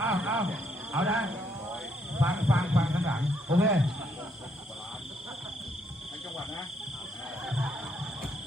อ้าวอาเอาได้ฟังฟังฟังข้างหลังโอเค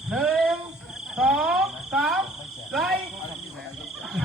หนึ่งสองสามไล่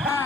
ห้า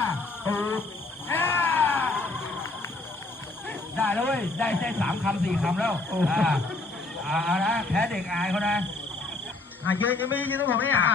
ได้เลยได้แค่สามคำสี่คำแล้วอ่าอ่านะแพ้เด็กอายเขานะอ่าเยอะยังไม่ได้ยินต้องผมไม่อ่า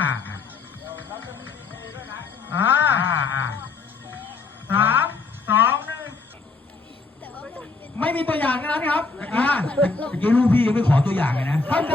ไม่มีตัวอย่างนะครับอ่าเมื่อกี้ลูกพี่ยังไม่ขอตัวอย่างเลยนะเข้าใจ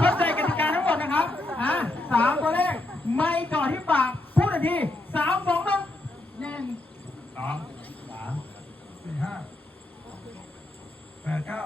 เข้าใจกติกาทั้งหมดนะครับอ่าสามตัวเลขไม่จ่อที่ปากพูดทันทีสามสองหนึ่งหนึ่งสองสามสี่ห้าแปดเก้า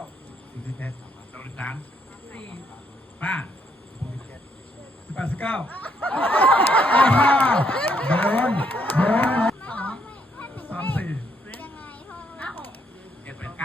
สี่สิบเอ็ดสองสิบสามสี่ป้าสิบแปดสิบเก้า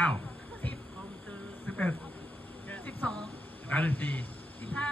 ก้าสิบเอ็ดสิบสองสามสิบสี่สิบห้า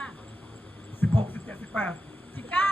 สิบหกสิบเจ็ดสิบแปดสิบเก้า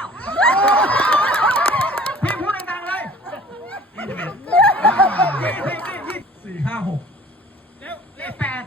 พี่พูดดังๆเลยยี่สิบเอ็ดยี่สิบสี่ยี่สิบสี่ห้าหกเลขแปด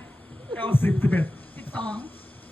เก้าสิบสิบเอ็ดสิบสอง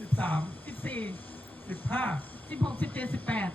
สิบสามสิบสี่สิบห้าสิบหกสิบเจ็ดสิบแปด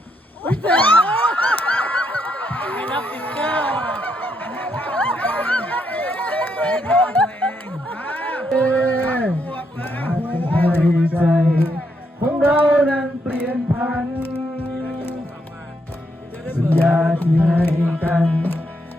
สัญญาที่ให้กัน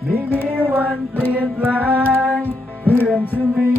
ไม่มีวันเปลี่ยนแปลงเพื่อนจะมี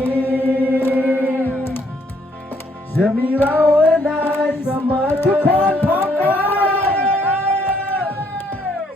จะมีเราและนายเสมอทุกคนพร้อมกัน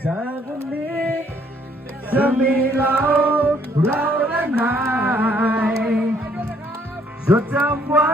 จากวันนี้ จะมีเราเราและนายจดจำไว้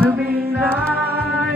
จะมีนาย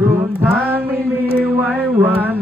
รวมทางไม่มีไว้วัน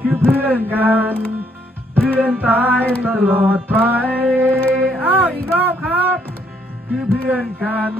คือเพื่อนกัน เพื่อนตายตลอดไป อ้าวอีกรอบครับ คือเพื่อนกัน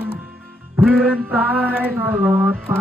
เพื่อนตายตลอดไป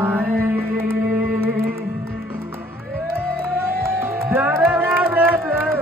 เด้อเด้อเด้อเด้อ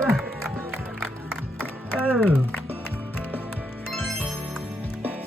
เออ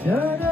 เด้อ